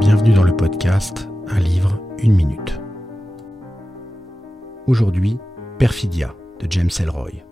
Bienvenue dans le podcast Un livre, une minute. Aujourd'hui, Perfidia de James Elroy.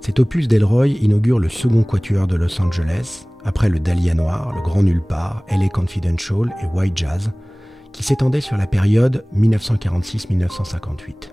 Cet opus d'Elroy inaugure le second quatuor de Los Angeles, après le Dahlia Noir, le Grand Nulle Part, LA Confidential et White Jazz, qui s'étendait sur la période 1946-1958.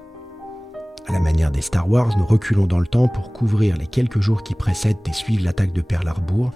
À la manière des Star Wars, nous reculons dans le temps pour couvrir les quelques jours qui précèdent et suivent l'attaque de Pearl Harbor,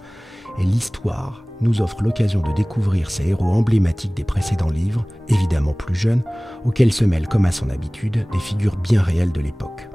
et l'histoire nous offre l'occasion de découvrir ces héros emblématiques des précédents livres, évidemment plus jeunes, auxquels se mêlent, comme à son habitude, des figures bien réelles de l'époque.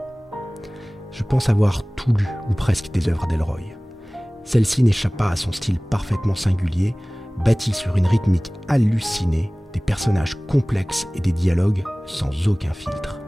Je pense avoir tout lu, ou presque, des œuvres d'Elroy. Celle-ci n'échappe pas à son style parfaitement singulier, bâti sur une rythmique hallucinée, des personnages complexes et des dialogues sans aucun filtre.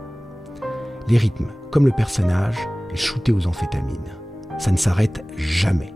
Les rythmes, comme le personnage, est shooté aux amphétamines. Ça ne s'arrête jamais.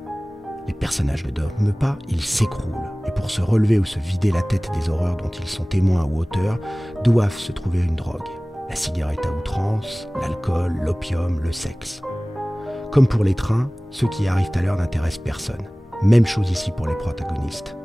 Les personnages ne dorment pas, ils s'écroulent. Et pour se relever ou se vider la tête des horreurs dont ils sont témoins ou auteurs, doivent se trouver une drogue. La cigarette à outrance, l'alcool, l'opium, le sexe. Comme pour les trains, ceux qui arrivent à l'heure n'intéressent personne. Même chose ici pour les protagonistes.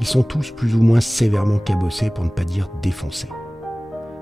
Ils sont tous plus ou moins sévèrement cabossés pour ne pas dire défoncés.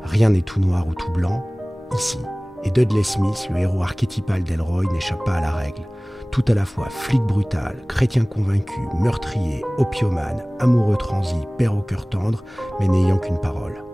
Rien n'est tout noir ou tout blanc, ici. Et Dudley Smith, le héros archétypal d'Elroy, n'échappe pas à la règle tout à la fois flic brutal, chrétien convaincu, meurtrier, opiomane, amoureux transi, père au cœur tendre, mais n'ayant qu'une parole.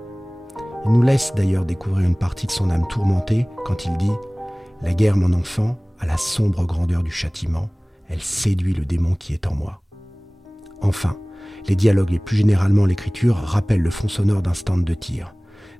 Il nous laisse d'ailleurs découvrir une partie de son âme tourmentée quand il dit ⁇ La guerre, mon enfant, a la sombre grandeur du châtiment, elle séduit le démon qui est en moi. Enfin, les dialogues et plus généralement l'écriture rappellent le fond sonore d'un stand de tir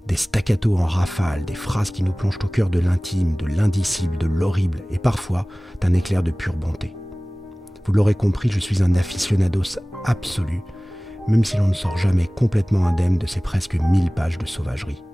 des staccatos en rafale, des phrases qui nous plongent au cœur de l'intime, de l'indicible, de l'horrible, et parfois d'un éclair de pure bonté. Vous l'aurez compris, je suis un aficionados absolu, même si l'on ne sort jamais complètement indemne de ces presque mille pages de sauvagerie.